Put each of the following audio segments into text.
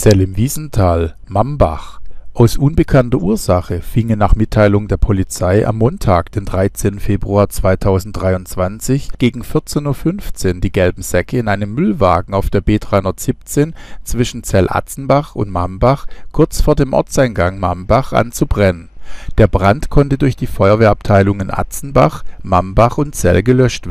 Zell im Wiesental, Mambach. Aus unbekannter Ursache fingen nach Mitteilung der Polizei am Montag, den 13. Februar 2023 gegen 14:15 Uhr die gelben Säcke in einem Müllwagen auf der B317 zwischen Zell-Atzenbach und Mambach kurz vor dem Ortseingang Mambach an zu brennen. Der Brand konnte durch die Feuerwehrabteilungen Atzenbach, Mambach und Zell gelöscht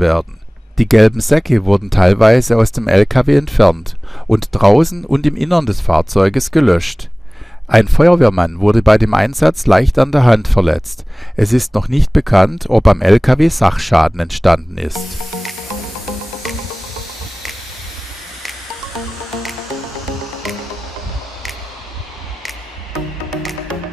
werden. Die gelben Säcke wurden teilweise aus dem LKW entfernt und draußen und im Innern des Fahrzeuges gelöscht. Ein Feuerwehrmann wurde bei dem Einsatz leicht an der Hand verletzt. Es ist noch nicht bekannt, ob am LKW Sachschaden entstanden ist